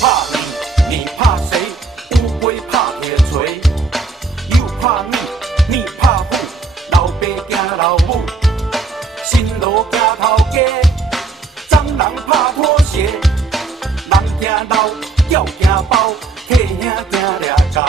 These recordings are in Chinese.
怕你，你怕谁？乌龟怕铁锤，又怕你，你怕虎，老爸惊老母，新罗惊头家，蟑人怕拖鞋，人惊老，鸟惊包，客兄惊掠走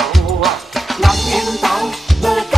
啊，人缘投无。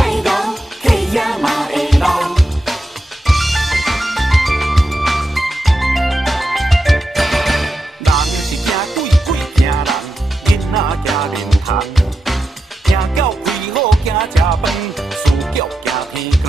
食饭，事局惊天光。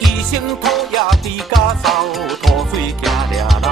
医生土也伫家扫，吐水惊掠漏。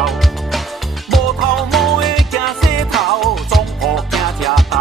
无头毛的惊洗头，总好惊食豆。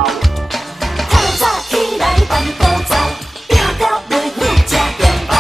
透早起来办步骤，拼到袂赴吃中昼。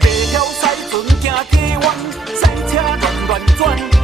袂晓驶船惊溪湾，赛车乱乱转。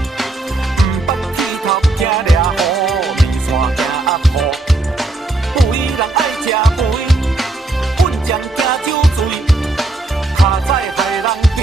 雨。肥人爱食肥，笨将惊酒醉。脚仔害人贫，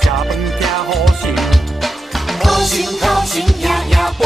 食饭惊好心。好心好心夜夜飞，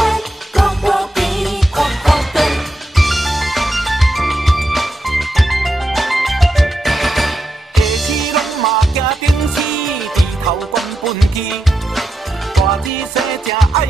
讲无边看看地。下市拢嘛惊顶死，低头管本机。大字生正爱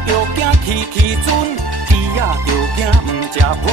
着惊气气准，猪仔着惊毋食薰，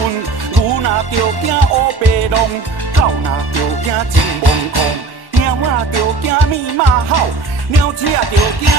牛若着惊乌白龙，狗若着惊情梦空，猫仔着惊咪马吼，猫车着惊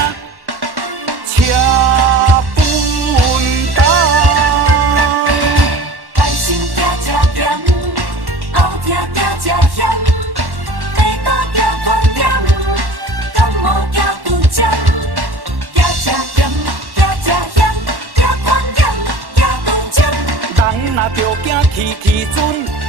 去去船，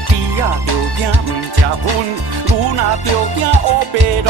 猪仔着惊毋食粪，牛若着惊乌白浪，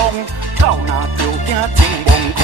狗若着惊情毛孔，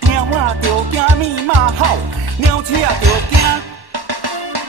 猫仔着惊咪嘛吼，老鼠着惊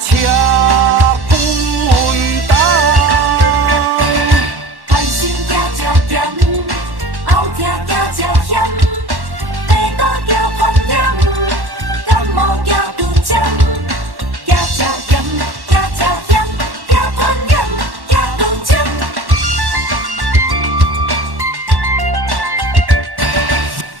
车分汤，开心，